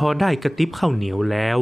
พอได้กระติบข้าวเหนียวแล้ว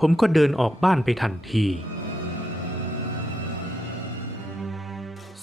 ผมก็เดินออกบ้านไปทันที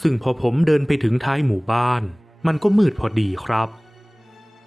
ซึ่งพอผมเดินไปถึงท้ายหมู่บ้าน มันก็มืดพอดีครับ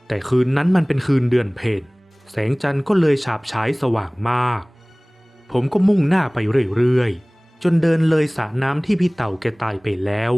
แต่คืนนั้นมันเป็นคืนเดือนเพ็ญแสงจันทร์ก็เลยฉาบฉายสว่างมาก ผมก็มุ่งหน้าไปเรื่อยๆ จนเดินเลยสระน้ำที่พี่เต่าแกตายไปแล้ว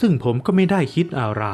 ซึ่งผมก็ไม่ได้คิดอะไร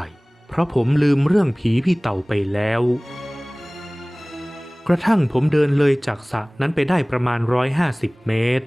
เพราะผมลืมเรื่องผีพี่เต่าไปแล้ว กระทั่งผมเดินเลยจากสระนั้นไปได้ประมาณ 150 เมตร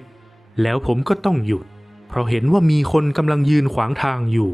แล้วผมก็ต้องหยุด เพราะเห็นว่ามีคนกำลังยืนขวางทางอยู่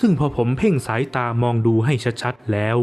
ซึ่งพอผมเพ่งสายตามองดูให้ชัดๆแล้ว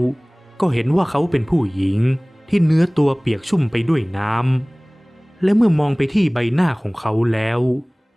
ก็เห็นว่าเขาเป็นผู้หญิงที่เนื้อตัวเปียกชุ่มไปด้วยน้ำและเมื่อมองไปที่ใบหน้าของเขาแล้ว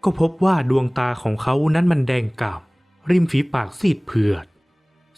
ก็พบว่าดวงตาของเขานั้นมันแดงก่ำริมฝีปากซีดเผือด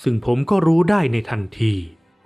ซึ่งผมก็รู้ได้ในทันที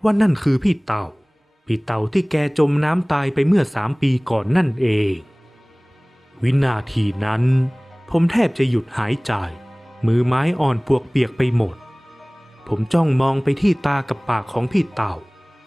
ว่านั่นคือพี่เต่า พี่เต่าที่แกจมน้ำตายไปเมื่อสามปีก่อนนั่นเอง วินาทีนั้น ผมแทบจะหยุดหายใจ มือไม้อ่อนปวกเปียกไปหมด ผมจ้องมองไปที่ตากับปากของพี่เต่า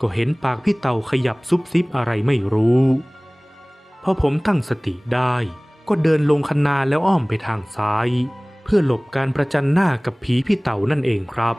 ก็เห็นปากพี่เต่าขยับซุบซิบอะไรไม่รู้พอผมตั้งสติได้ก็เดินลงคันนาแล้วอ้อมไปทางซ้าย เพื่อหลบการประจันหน้ากับผีพี่เต่านั่นเองครับ